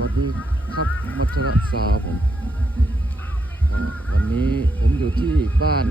วัสดีครับมัชรสาวผมวันนี้ผมอยู่ที่บ้าน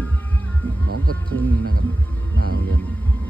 หนองกระทุงนะครับหน้าโรงเรียน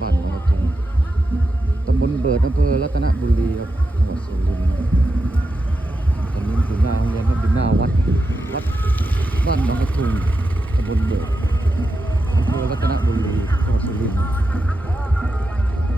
บ้านหนองกระทุงตำบลเบิดอำเภอรัตนบุรีครับจังหวัดสุรินทร์ครับตอนนี้อยู่หน้าโรงเรียนครับอยู่หน้าวัดวัดบ้านหนองกระทุงตำบลเบิดอำเภอรัตนบุรีจังหวัดสุรินทร์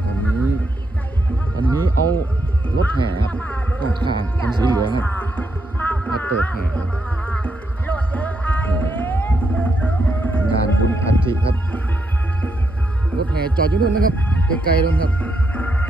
วันนี้วันนี้เอา เปิดแห่ครับเอ่องานบุญอัฐิครับ รถแห่จอดอยู่นู่นนะครับ ไกลๆนู่นครับ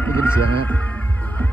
ได้ยินเสียงนะครับ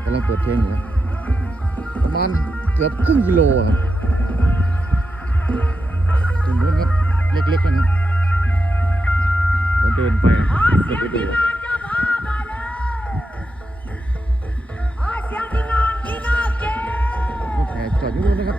กำลังเปิดเพลงอยู่ครับประมาณเกือบครึ่งกิโลครับตรงนู้นครับเล็กๆนะครับเราเดินไปนะเดินไปดู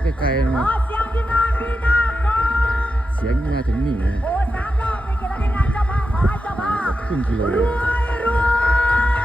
ไกลๆนะคขรัอบเสียงที่งานที่น่าฟังเสียงมาถึงนี่นะโอ้สามรอบในกีฬาที่งานเจ้าภาพขอให้เจ้าภาพครึ่งกิโลรวยรวย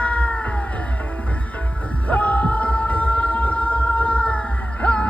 โอ้ย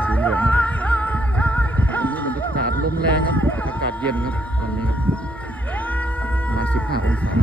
สีเหลืองครับวันนี้บรรยากาศลมแรงครับ อากาศเย็นครับวันนี้ครับประมาณ15 องศาห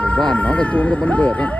มู่บ้านหนองกระตูมตะบนเบิดครับ